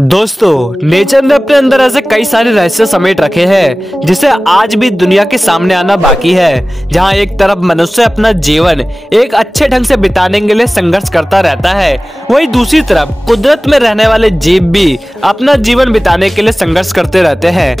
दोस्तों नेचर ने अपने अंदर ऐसे कई सारे रहस्य समेट रखे हैं, जिसे आज भी दुनिया के सामने आना बाकी है, जहाँ एक तरफ़ मनुष्य अपना जीवन एक अच्छे ढंग से बिताने के लिए संघर्ष करता रहता है, वहीं दूसरी तरफ़ कुदरत में रहने वाले जीव भी अपना जीवन बिताने के लिए संघर्ष करते रहते हैं,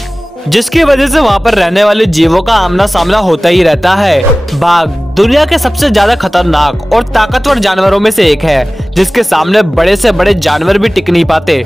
जिसकी वजह से वहाँ पर रहने वाले जीवों का आमना सामना होता ही रहता है। बाघ दुनिया के सबसे ज़्यादा खतरनाक और ताकतवर जानवरों में से एक है, जिसके सामने बड़े से बड़े जानवर भी टिक नहीं पाते।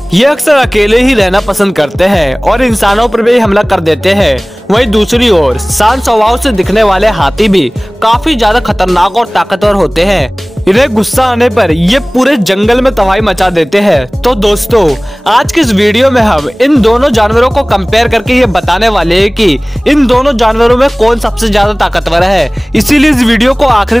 ये अक्सर अकेले ही रहना पसंद करते हैं और इंसानों पर भी हमला कर देते हैं। वहीं दूसरी ओर, शांत स्वभाव से दिखने वाले हाथी भी काफ़ी ज़्यादा खतरनाक और ताकतवर होते हैं। इन्हें गुस्सा आने पर ये पूरे जंगल में तबाही मचा देते हैं। तो दोस्तों, आज की इस वीडियो में हम इन दोनों जानवरों को कंपेयर करके ये बताने वाले हैं कि इन दोनों जानवरों में कौन सबसे ज़्यादा ताकतवर है। इसीलिए इस वीडियो को आखिरी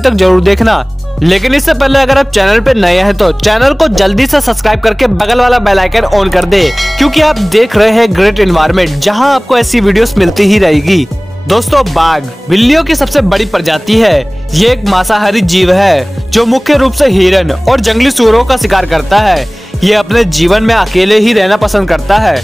तक ज़रूर देखना। लेकिन इससे पहले अगर आप चैनल पे नए हैं तो चैनल को जल्दी से सब्सक्राइब करके बगल वाला बेल आइकन ऑन कर दे, क्योंकि आप देख रहे हैं ग्रेट इन्वायरमेंट जहाँ आपको ऐसी वीडियोस मिलती ही रहेगी। दोस्तों, बाघ बिल्लियों की सबसे बड़ी प्रजाति है। ये एक मांसाहारी जीव है, जो मुख्य रूप से हिरन और जंगली सूरों का शिकार करता है। ये अपने जीवन में अकेले ही रहना पसंद करता है।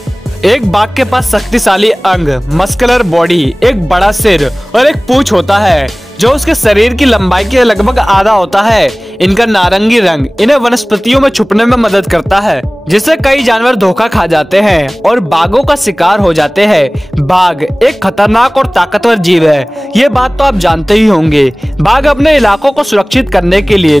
एक बाघ के पास शक्तिशाली अंग मस्कुलर बॉडी एक बड़ा सिर और एक पूछ होता है। जो उसके शरीर की लंबाई के लगभग आधा होता है। इनका नारंगी रंग इन्हें वनस्पतियों में छुपने में मदद करता है जिससे कई जानवर धोखा खा जाते हैं और बाघों का शिकार हो जाते हैं। बाघ एक खतरनाक और ताकतवर जीव है। ये बात तो आप जानते ही होंगे। बाघ अपने इलाकों को सुरक्षित करने के लिए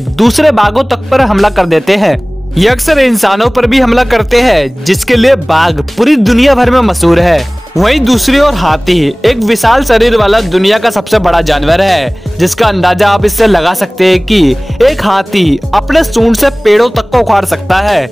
दूसरे बाघों तक पर हमला कर देते हैं। ये अक्सर इंसानों पर भी हमला करते हैं, जिसके लिए बाघ पूरी दुनिया भर में मशहूर है। वहीं दूसरी ओर हाथी एक विशाल शरीर वाला दुनिया का सबसे बड़ा जानवर है, जिसका अंदाज़ा आप इससे लगा सकते हैं कि एक हाथी अपने सूंड से पेड़ों तक को उखाड़ सकता है।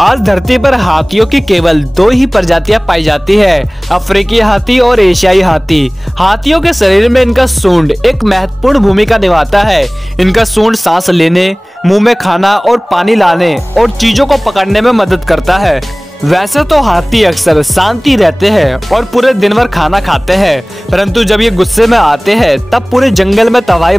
आज धरती पर हाथियों की केवल दो ही प्रजातियाँ पाई जाती है, अफ्रीकी हाथी और एशियाई हाथी। हाथियों के शरीर में इनका सूंड एक महत्वपूर्ण भूमिका निभाता है। इनका सूंड सांस लेने, मुँह में खाना और पानी लाने और चीज़ों को पकड़ने में मदद करता है। वैसे तो हाथी अक्सर शांति रहते हैं और पूरे दिन भर खाना खाते हैं, परंतु जब ये गुस्से में आते हैं, तब पूरे जंगल में तबाही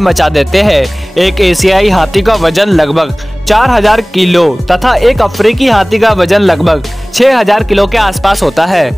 मचा देते हैं। एक एशियाई हाथी का वज़न लगभग 4000 किलो तथा एक अफ्रीकी हाथी का वज़न लगभग 6000 किलो के आसपास होता है।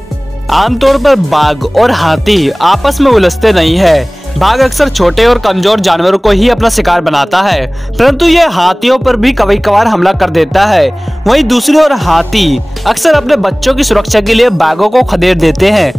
आमतौर पर बाघ और हाथी आपस में उलझते नहीं है बाघ अक्सर छोटे और कमज़ोर जानवरों को ही अपना शिकार बनाता है, परंतु ये हाथियों पर भी कभी कभार हमला कर देता है। वहीं दूसरी ओर हाथी अक्सर अपने बच्चों की सुरक्षा के लिए बाघों को खदेड़ देते हैं।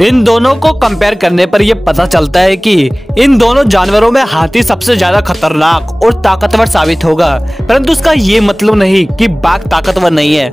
इन दोनों को कंपेयर करने पर यह पता चलता है कि इन दोनों जानवरों में हाथी सबसे ज़्यादा खतरनाक और ताकतवर साबित होगा। परंतु उसका ये मतलब नहीं कि बाघ ताकतवर नहीं है।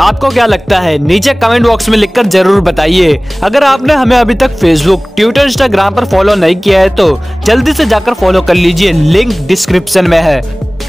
आपको क्या लगता है? नीचे कमेंट बॉक्स में लिखकर ज़रूर बताइए। अगर आपने हमें अभी तक फेसबुक ट्विटर इंस्टाग्राम पर फॉलो नहीं किया है तो जल्दी से जाकर फॉलो कर लीजिए। लिंक डिस्क्रिप्शन में है।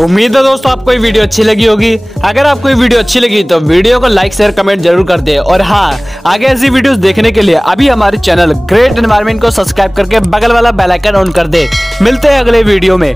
उम्मीद है दोस्तों, आपको ये वीडियो अच्छी लगी होगी। अगर आपको ये वीडियो अच्छी लगी तो वीडियो को लाइक शेयर कमेंट ज़रूर कर दे। और हाँ आगे ऐसी वीडियोस देखने के लिए अभी हमारे चैनल ग्रेट एनवायरमेंट को सब्सक्राइब करके बगल वाला बेल आइकन ऑन कर दे। मिलते हैं अगले वीडियो में।